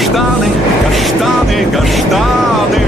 каштани, каштани, каштани,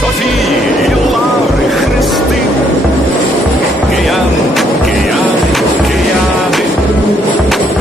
Софії і Лаври, Христи, кияни, кияни, кияни,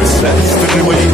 сестри мої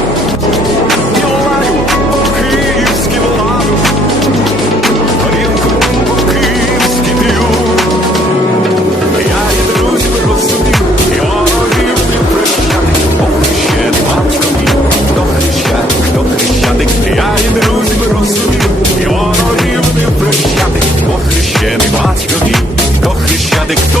хрещатик, я і друзів розумів, і ворогів не прощатик, хрещений батько мій, хто хрещатик, хто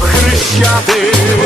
хрещатик.